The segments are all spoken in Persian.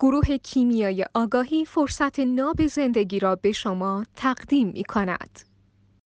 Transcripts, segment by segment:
گروه کیمیای آگاهی فرصت ناب زندگی را به شما تقدیم می کند.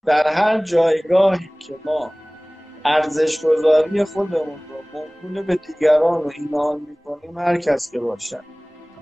در هر جایگاهی که ما ارزش گذاری خودمون رو موکول به دیگران رو ایمان می‌کنیم هر کس که باشد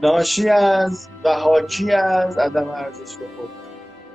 ناشی از و حاکی از عدم ارزش به خود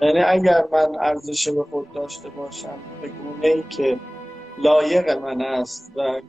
یعنی اگر من ارزش به خود داشته باشم به گونه ای که لایق من است و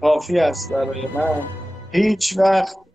کافی است برای من هیچ وقت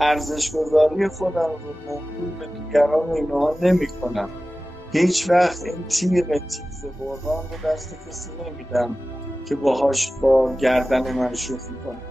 ارزش گذاری خودم رو موکول به دیگران اینها نمی کنم هیچ وقت این تیغ تیز بردان رو دست کسی نمیدم که باهاش با گردن من شوخی کنم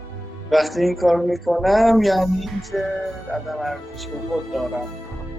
وقتی این کار می‌کنم یعنی اینکه عدم ارزش به خود دارم.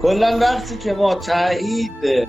کلا وقتی که ما تایید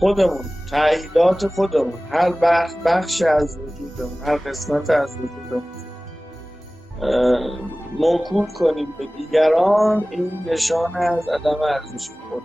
خودمون تاییدات خودمون هر بخش از وجودمون هر قسمت از وجودمون موکول کنیم به دیگران این نشان از عدم ارزش خود.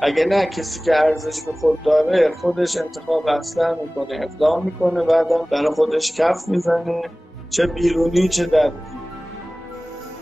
اگه نه کسی که ارزش به خود داره خودش انتخاب اصلا می‌کنه اقدام می‌کنه بعدم برای خودش کف می‌زنه چه بیرونی چه درونی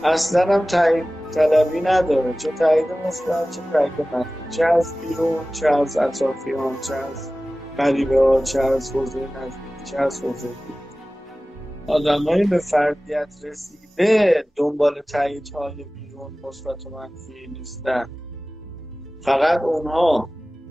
اصلا هم تایید طلبی نداره چه تایید مثبت چه تایید منفی. چه از بیرون چه از اطرافیان چه از قریبه ها چه از حوزه نزدیک چه از حوزه آدمایی به فردیت رسیده دنبال تایید های بیرون مثبت و منفی نیستن. فقط اونها.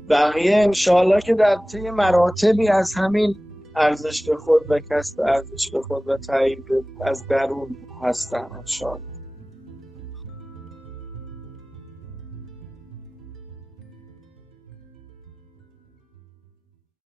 بقیه انشالله که در طی مراتبی از همین ارزش به خود و کسب ارزش به خود و تایید از درون هستن انشالله